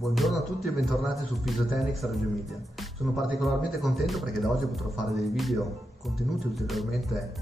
Buongiorno a tutti e bentornati su Physiotechnics Reggio Media. Sono particolarmente contento perché da oggi potrò fare dei video contenuti ulteriormente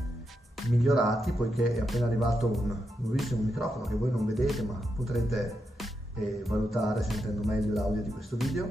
migliorati poiché è appena arrivato un nuovissimo microfono che voi non vedete ma potrete eh, valutare sentendo meglio l'audio di questo video,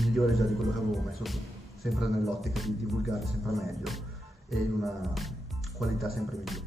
migliore già di quello che avevo messo su, sempre nell'ottica di divulgare sempre meglio e in una qualità sempre migliore.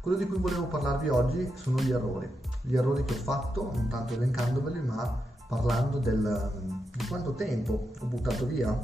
Quello di cui volevo parlarvi oggi sono gli errori, gli errori che ho fatto, non tanto elencandoveli ma parlando del, di quanto tempo ho buttato via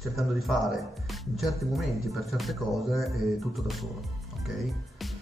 cercando di fare in certi momenti per certe cose eh, tutto da solo, ok?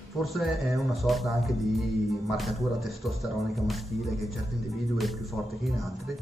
Forse è una sorta anche di marcatura testosteronica maschile che in certi individui è più forte che in altri,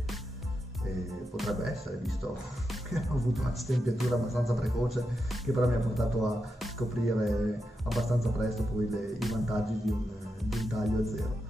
eh, potrebbe essere, visto che ho avuto una stempiatura abbastanza precoce che però mi ha portato a scoprire abbastanza presto poi le, i vantaggi di un, di un taglio a zero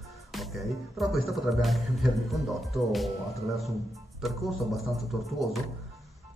ok? Però questa potrebbe anche avermi condotto attraverso un percorso abbastanza tortuoso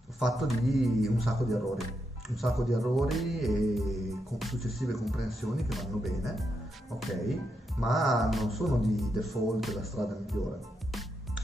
fatto di un sacco di errori, un sacco di errori e successive comprensioni che vanno bene, ok? Ma non sono di default la strada migliore,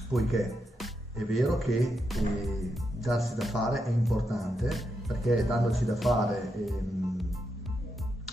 poiché è vero che eh, darsi da fare è importante, perché dandoci da fare ehm,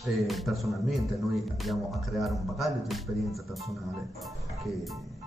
e personalmente noi andiamo a creare un bagaglio di esperienza personale che,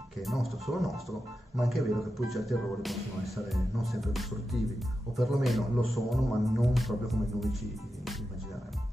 che, è nostro, solo nostro, ma anche è vero che poi certi errori possono essere non sempre costruttivi, o perlomeno lo sono, ma non proprio come noi ci immagineremo.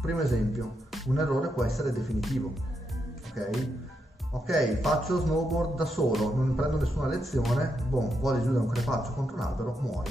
Primo esempio, un errore può essere definitivo, ok? Ok, faccio snowboard da solo, non prendo nessuna lezione, boh, voli giù da un crepaccio contro un albero, muori,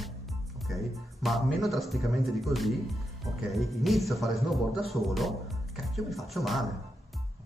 ok? Ma meno drasticamente di così, ok? Inizio a fare snowboard da solo, cacchio mi faccio male,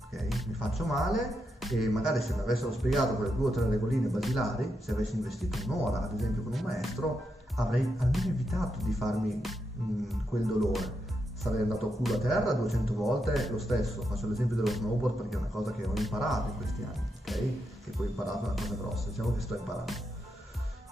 ok? Mi faccio male e magari se mi avessero spiegato quelle due o tre regoline basilari, se avessi investito un'ora ad esempio con un maestro, avrei almeno evitato di farmi mh, quel dolore. Sarei andato a culo a terra 200 volte lo stesso, faccio l'esempio dello snowboard perché è una cosa che ho imparato in questi anni, ok? Che poi ho imparato una cosa grossa, diciamo che sto imparando.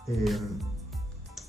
E, ehm,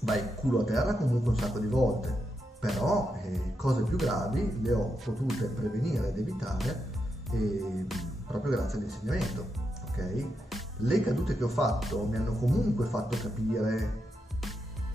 vai culo a terra comunque un sacco di volte, però eh, cose più gravi le ho potute prevenire ed evitare eh, proprio grazie all'insegnamento. Okay? Le cadute che ho fatto mi hanno comunque fatto capire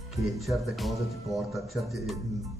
che certe cose ti portano a certi,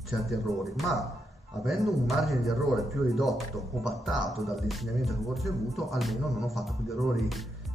certi errori, ma avendo un margine di errore più ridotto o battato dall'insegnamento che ho ricevuto, almeno non ho fatto quegli errori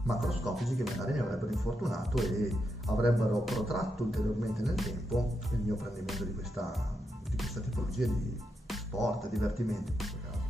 macroscopici che magari mi avrebbero infortunato e avrebbero protratto ulteriormente nel tempo il mio apprendimento di questa, tipologia di sport, divertimento in questo caso.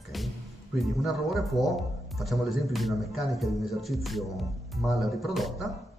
Okay? Quindi un errore può, facciamo l'esempio di una meccanica di un esercizio mal riprodotta,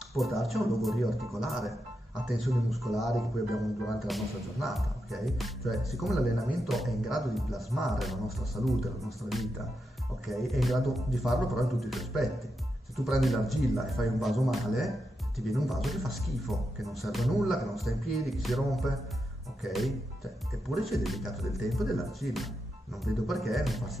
portarci a un logorio articolare, a tensioni muscolari che poi abbiamo durante la nostra giornata, ok? Cioè, siccome l'allenamento è in grado di plasmare la nostra salute, la nostra vita, ok? È in grado di farlo però in tutti i suoi aspetti. Se tu prendi l'argilla e fai un vaso male, ti viene un vaso che fa schifo, che non serve a nulla, che non sta in piedi, che si rompe, ok? Cioè, eppure ci hai dedicato del tempo e dell'argilla. Non vedo perché non farsi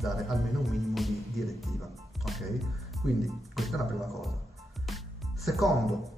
dare almeno un minimo di direttiva, ok? Quindi questa è la prima cosa. Secondo,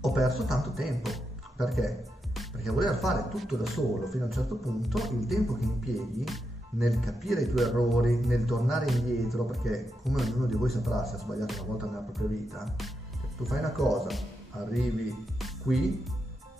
ho perso tanto tempo. Perché? Perché voler fare tutto da solo fino a un certo punto, il tempo che impieghi nel capire i tuoi errori, nel tornare indietro, perché come ognuno di voi saprà se ha sbagliato una volta nella propria vita, tu fai una cosa, arrivi qui,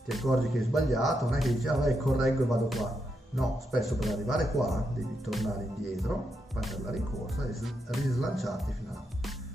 ti accorgi che hai sbagliato, non è che dici ah vai correggo e vado qua. No, spesso per arrivare qua devi tornare indietro, prendere la rincorsa e rislanciarti fino a.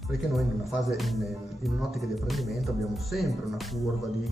Perché noi in una fase, in, in un'ottica di apprendimento abbiamo sempre una curva di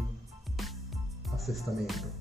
assestamento,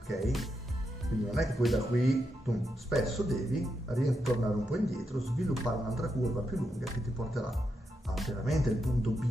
ok? Quindi non è che poi da qui tu spesso devi ritornare un po' indietro, sviluppare un'altra curva più lunga che ti porterà a veramente il punto B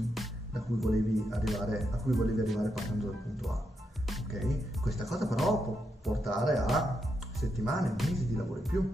da cui volevi arrivare, a cui volevi arrivare partendo dal punto A ok? Questa cosa però può portare a settimane, mesi di lavoro in più.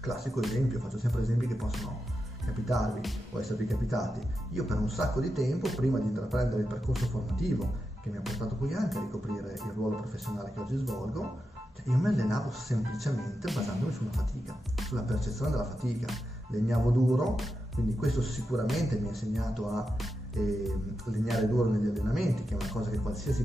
Classico esempio, faccio sempre esempi che possono capitarvi o esservi capitati. Io per un sacco di tempo, prima di intraprendere il percorso formativo che mi ha portato poi anche a ricoprire il ruolo professionale che oggi svolgo, cioè io mi allenavo semplicemente basandomi sulla fatica, sulla percezione della fatica. Legnavo duro, quindi questo sicuramente mi ha insegnato a eh, legnare duro negli allenamenti, che è una cosa che qualsiasi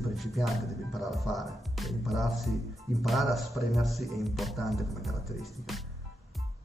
principiante deve imparare a fare. Cioè imparare a spremersi è importante come caratteristica.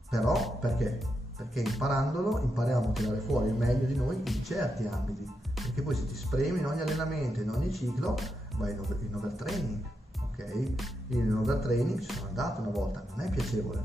Però perché? perché imparandolo impariamo a tirare fuori il meglio di noi in certi ambiti, perché poi se ti spremi in ogni allenamento, in ogni ciclo, vai in, over, in overtraining, ok? Io in overtraining ci sono andato una volta, non è piacevole,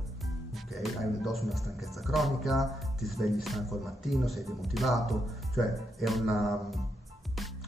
ok? Hai addosso una stanchezza cronica, ti svegli stanco al mattino, sei demotivato, cioè è una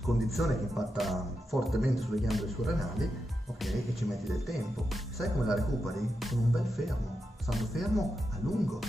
condizione che impatta fortemente sulle ghiandole surrenali, ok? E ci metti del tempo. Sai come la recuperi? Con un bel fermo, stando fermo a lungo,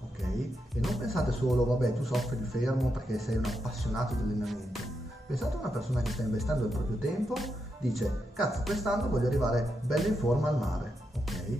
ok? E non pensate solo, vabbè, tu soffri il fermo perché sei un appassionato di allenamento. Pensate a una persona che sta investendo il proprio tempo, dice, cazzo, quest'anno voglio arrivare bella in forma al mare, ok?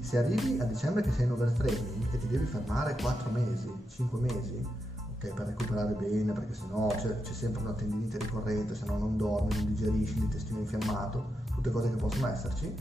Se, arrivi a dicembre che sei in overtraining e ti devi fermare 4 mesi, 5 mesi, ok, per recuperare bene, perché sennò c'è, c'è sempre una tendinite ricorrente, se no non dormi, non digerisci, l'intestino infiammato, tutte cose che possono esserci,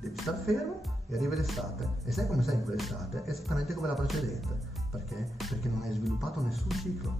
devi star fermo e arriva l'estate. E sai come sei in quell'estate? Esattamente come la precedente. Perché? Perché non hai sviluppato nessun ciclo,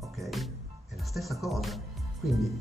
ok? È la stessa cosa. Quindi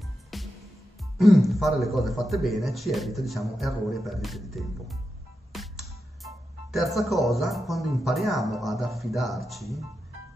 fare le cose fatte bene ci evita, diciamo, errori e perdite di tempo. Terza cosa, quando impariamo ad affidarci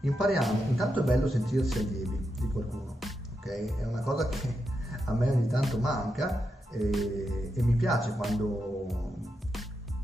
impariamo, intanto è bello sentirsi allievi di qualcuno, ok? È una cosa che a me ogni tanto manca e, e mi piace quando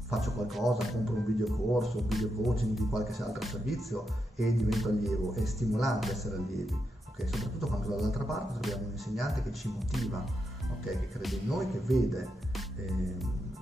faccio qualcosa, compro un videocorso, un video coaching di qualche altro servizio e divento allievo, è stimolante essere allievi, ok? Soprattutto quando dall'altra parte troviamo un insegnante che ci motiva, ok? Che crede in noi, che vede, eh,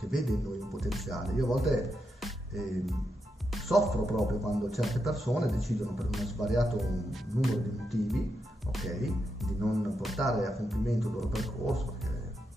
che vede in noi un potenziale. Io a volte eh, soffro proprio quando certe persone decidono per un svariato numero di motivi, ok, di non portare a compimento il loro percorso,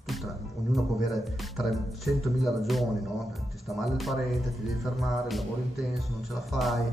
tutta, ognuno può avere 300.000 ragioni, no? ti sta male il parente, ti devi fermare, il lavoro intenso, non ce la fai,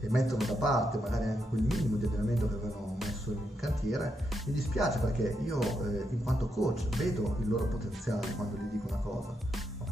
e mettono da parte magari anche quel minimo di allenamento che avevano messo in cantiere, mi dispiace perché io eh, in quanto coach vedo il loro potenziale quando gli dico una cosa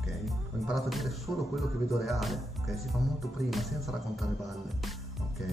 ok? Ho imparato a dire solo quello che vedo reale, ok? Si fa molto prima, senza raccontare balle, ok?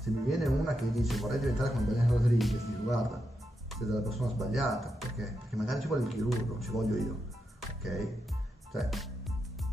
Se mi viene una che dice vorrei diventare come Belen Rodriguez, dico guarda, sei della persona sbagliata, perché? Perché magari ci vuole il chirurgo, ci voglio io, ok? Cioè,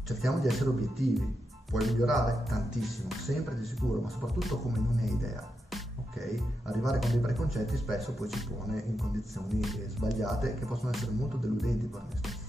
cerchiamo di essere obiettivi, puoi migliorare tantissimo, sempre di sicuro, ma soprattutto come non hai idea. ok? Arrivare con dei preconcetti spesso poi ci pone in condizioni sbagliate che possono essere molto deludenti per noi stessi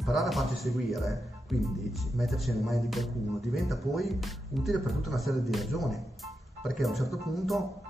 imparare a farci seguire, quindi metterci nelle mani di qualcuno, diventa poi utile per tutta una serie di ragioni. Perché a un certo punto,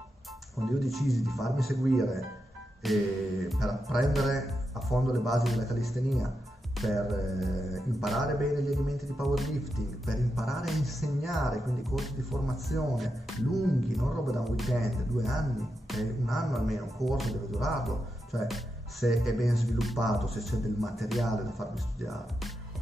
quando io decisi di farmi seguire eh, per apprendere a fondo le basi della calistenia, per eh, imparare bene gli elementi di powerlifting, per imparare a insegnare, quindi corsi di formazione lunghi, non roba da un weekend, due anni, eh, un anno almeno, un corso deve durarlo, cioè se è ben sviluppato, se c'è del materiale da farmi studiare,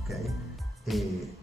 ok? E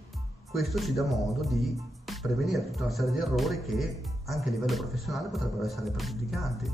questo ci dà modo di prevenire tutta una serie di errori che anche a livello professionale potrebbero essere pregiudicanti.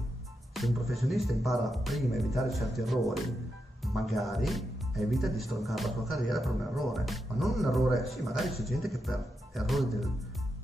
Se un professionista impara prima a evitare certi errori, magari evita di stroncare la sua carriera per un errore, ma non un errore, sì, magari c'è gente che per errori del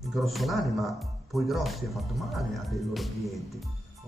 grossolani, ma poi grossi ha fatto male a dei loro clienti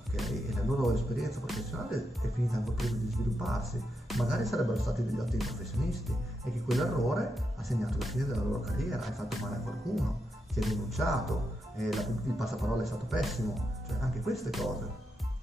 okay? e la loro esperienza professionale è finita ancora prima di svilupparsi, magari sarebbero stati degli ottimi professionisti e che quell'errore ha segnato la fine della loro carriera, hai fatto male a qualcuno, ti hai denunciato, eh, la, il passaparola è stato pessimo, cioè anche queste cose.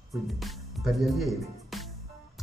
Quindi per gli allievi,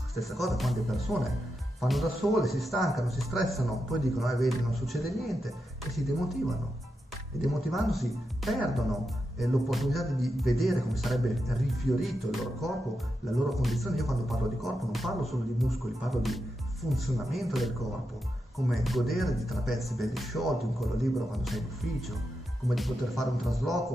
stessa cosa quando le persone fanno da sole, si stancano, si stressano, poi dicono eh vedi non succede niente e si demotivano e demotivandosi perdono eh, l'opportunità di vedere come sarebbe rifiorito il loro corpo, la loro condizione. Io quando parlo di corpo non parlo solo di muscoli, parlo di funzionamento del corpo, come godere di trapezi belli sciolti, un collo libero quando sei in ufficio, come di poter fare un trasloco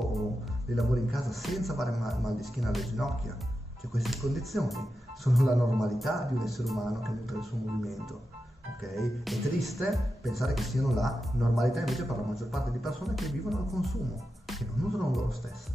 o dei lavori in casa senza fare mal, mal di schiena alle ginocchia. Cioè queste condizioni sono la normalità di un essere umano che nutre il suo movimento ok? È triste pensare che siano la normalità invece per la maggior parte di persone che vivono al consumo, che non nutrono loro stesse,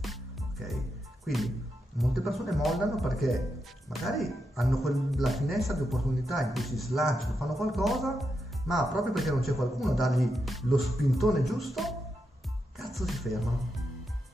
ok? Quindi molte persone mollano perché magari hanno quella finestra di opportunità in cui si slanciano, fanno qualcosa, ma proprio perché non c'è qualcuno a dargli lo spintone giusto, cazzo si fermano,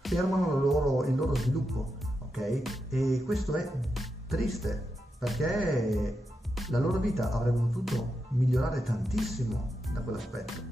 fermano loro, il loro sviluppo, ok? E questo è triste perché la loro vita avrebbe potuto migliorare tantissimo da quell'aspetto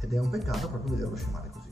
ed è un peccato proprio vederlo scemare così.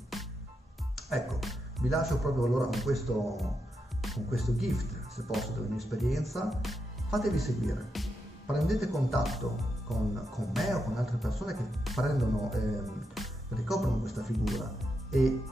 Ecco, Vi lascio proprio allora con questo, con questo gift, se posso, della mia esperienza. Fatevi seguire, prendete contatto con, con me o con altre persone che prendono, ehm, ricoprono questa figura e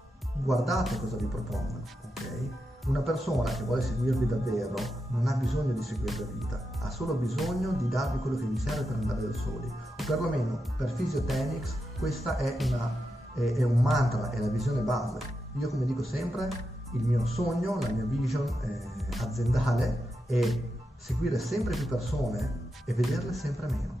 guardate cosa vi propongono, ok? Una persona che vuole seguirvi davvero non ha bisogno di seguirvi a vita, ha solo bisogno di darvi quello che vi serve per andare da soli. O perlomeno per Physiotechnics questa è, una, è, è un mantra, è la visione base. Io come dico sempre, il mio sogno, la mia vision eh, aziendale è seguire sempre più persone e vederle sempre meno.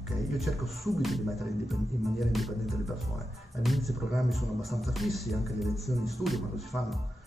Okay? Io cerco subito di mettere in maniera indipendente le persone. All'inizio i programmi sono abbastanza fissi, anche le lezioni in studio quando si fanno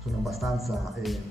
sono abbastanza eh,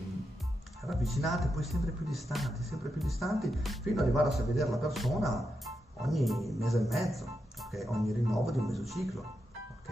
ravvicinate, poi sempre più distanti, sempre più distanti, fino ad arrivare a vedere la persona ogni mese e mezzo, okay? ogni rinnovo di un mesociclo.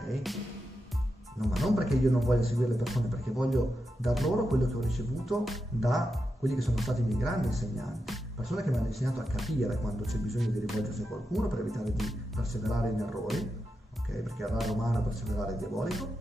Okay? No, ma non perché io non voglio seguire le persone, perché voglio dar loro quello che ho ricevuto da quelli che sono stati i miei grandi insegnanti, persone che mi hanno insegnato a capire quando c'è bisogno di rivolgersi a qualcuno per evitare di perseverare in errori, okay? perché errare umano, perseverare è diabolico,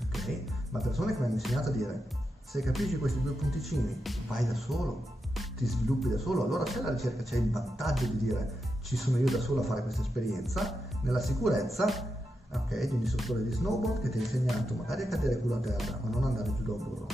ok? Ma persone che mi hanno insegnato a dire se capisci questi due punticini vai da solo, ti sviluppi da solo, allora c'è la ricerca, c'è il vantaggio di dire ci sono io da solo a fare questa esperienza, nella sicurezza okay, di un istruttore di snowboard che ti ha insegnato magari a cadere culo a terra, ma non andare giù da un burro.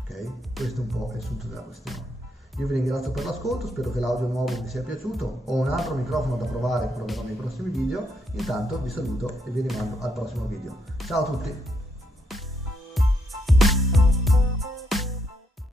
Ok? Questo è un po' il sunto della questione. Io vi ringrazio per l'ascolto, spero che l'audio nuovo vi sia piaciuto. Ho un altro microfono da provare, proverò nei prossimi video. Intanto vi saluto e vi rimando al prossimo video. Ciao a tutti!